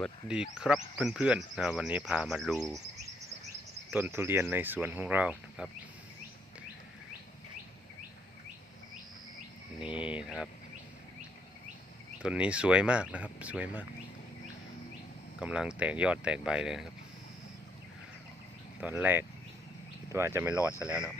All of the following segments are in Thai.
วัสดีครับเพื่อนๆนะวันนี้พามาดูต้นทุเรียนในสวนของเรานะครับ นี่นะครับต้นนี้สวยมากนะครับสวยมากกำลังแตกยอดแตกใบเลยนะครับ ตอนแรกคิดว่าจะไม่รอดซะแล้วนะครับ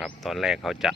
ครับตอนแรกเขาจะ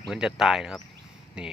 เหมือนจะตายนะครับ นี่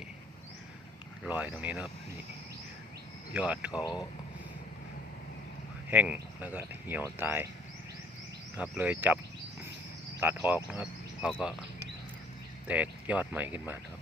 รอยตรงนี้นะครับนี่ยอดเขาแห้งแล้วก็เหี่ยวตายครับเลยจับตัดออกนะครับเขาก็แตกยอดใหม่ขึ้นมาครับ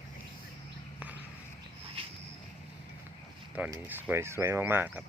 ตอนนี้สวยสวยมากๆครับ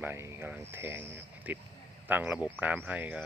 ใบกำลังแทงติดตั้งระบบน้ำให้ก็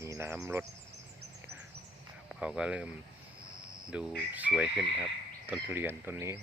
มีน้ำลด เขาก็เริ่มดูสวยขึ้นครับต้นทุเรียนต้นนี้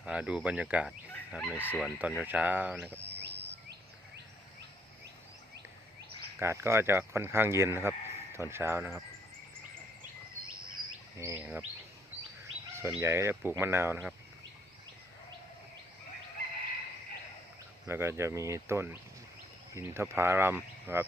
พาดูบรรยากาศนะครับในสวนตอนเช้าๆนะครับอากาศก็จะค่อนข้างเย็นนะครับ ตอนเช้านะครับนี่ครับ ส่วนใหญ่ก็จะปลูกมะนาวนะครับ แล้วก็จะมีต้น อินทผารัมนะครับ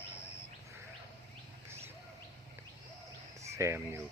แซมอยู่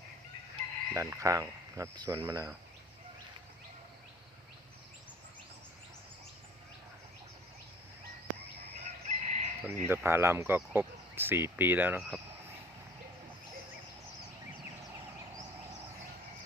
ด้านข้างครับสวนมะนาวต้นอินทผารัมก็ครบสี่ปีแล้วนะครับ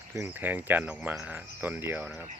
เพิ่งแทงจันออกมาต้นเดียวนะครับ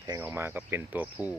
แทงออกมาก็เป็นตัวผู้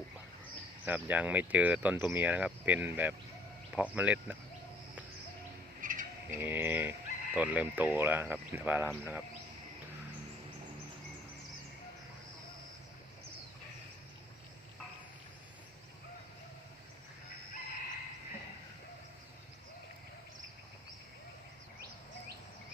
นะครับ ยังไม่เจอต้นตัวเมียนะครับ เป็นแบบเพาะเมล็ดนะนี่ต้นเริ่มโตแล้วครับอินทผลัมนะครับ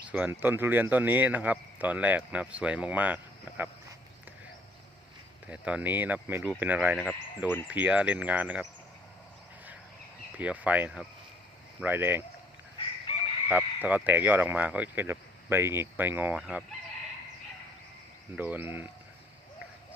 ส่วนต้นทุเรียนต้นนี้นะครับ ตอนแรกนะครับสวยมากๆนะครับ แต่ตอนนี้นะครับไม่รู้เป็นอะไรนะครับ โดนเพี้ยเล่นงานนะครับ เพี้ยไฟนะครับ รายแดง ครับถ้าเขาแตกยอดออกมาเขาก็จะใบหงิกใบงอครับ โดน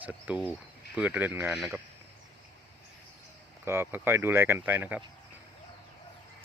ศัตรูพืชเล่นงานนะครับ ก็ค่อยๆดูแลกันไปนะครับ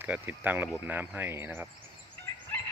ก็ติดตั้งระบบน้ำให้นะครับ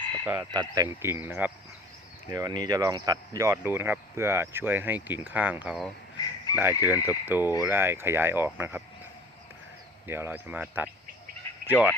แล้วก็ตัดแต่งกิ่งนะครับ เดี๋ยววันนี้จะลองตัดยอดดูนะครับ เพื่อช่วยให้กิ่งข้างเขา ได้เจริญเติบโตได้ขยายออกนะครับ เดี๋ยวเราจะมาตัดยอด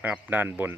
นะครับด้านบน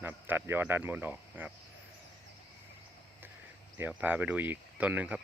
นะครับตัดยอดด้านบนออกนะครับ เดี๋ยวพาไปดูอีกต้นหนึ่งครับ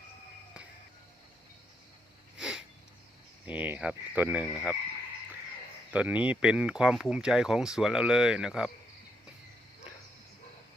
นี่ครับต้นหนึ่งครับต้นนี้เป็นความภูมิใจของสวนเราเลยนะครับ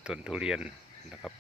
ต้นทุเรียนนะครับ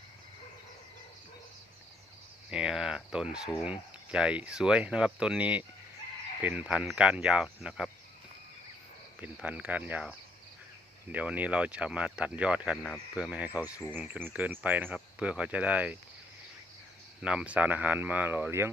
เนี่ยต้นสูง ใหญ่สวยนะครับต้นนี้เป็นพันธุ์ก้านยาวนะครับ เป็นพันธุ์ก้านยาว เดี๋ยววันนี้เราจะมาตัดยอดกันนะครับเพื่อไม่ให้เขาสูงจนเกินไปนะครับ เพื่อเขาจะได้นำสารอาหารมาหล่อเลี้ยง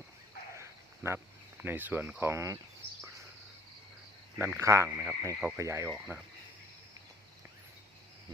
นับในส่วนของด้านข้างนะครับ ให้เขาขยายออกนะครับ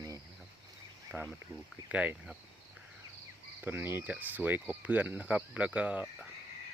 นี่นะครับพามาดูใกล้ๆนะครับต้นนี้จะสวยกว่าเพื่อนนะครับ แล้วก็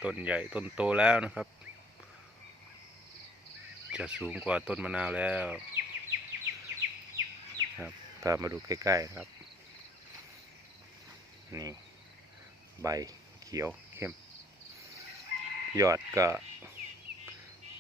ต้นใหญ่ต้นโตแล้วนะครับ จะสูงกว่าต้นมะนาวแล้วครับพามาดูใกล้ๆครับ นี่ใบเขียวเข้ม ยอดก็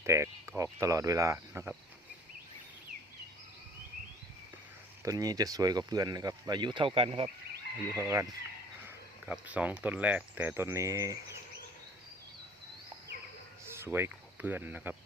แตกออกตลอดเวลานะครับ ต้นนี้จะสวยกว่าเพื่อนนะครับ อายุเท่ากันครับ อายุเท่ากันกับสองต้นแรกแต่ต้นนี้ สวยกว่าเพื่อนนะครับ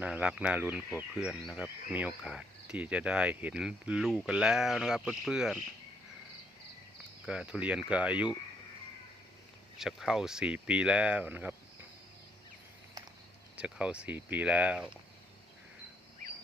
น่ารักน่าลุ้นกว่าเพื่อนนะครับ มีโอกาสที่จะได้เห็นลูกกันแล้วนะครับเพื่อนๆก็ทุเรียนก็อายุ จะเข้าสี่ปีแล้วนะครับ จะเข้าสี่ปีแล้ว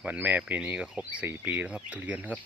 วันแม่ปีนี้ก็ครบสี่ปีแล้วครับทุเรียนครับ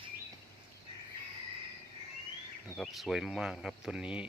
นะครับสวยมากครับต้นนี้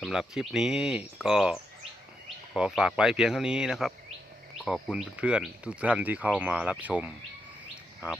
สำหรับคลิปนี้ก็ขอฝากไว้เพียงเท่านี้นะครับ ขอบคุณเพื่อนๆทุกท่านที่เข้ามารับชมครับ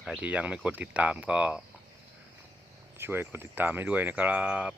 ใครที่ยังไม่กดติดตามก็ช่วยกดติดตามให้ด้วยนะครับ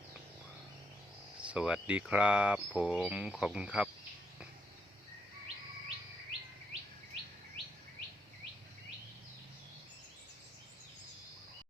สวัสดีครับ ผมขอบคุณครับ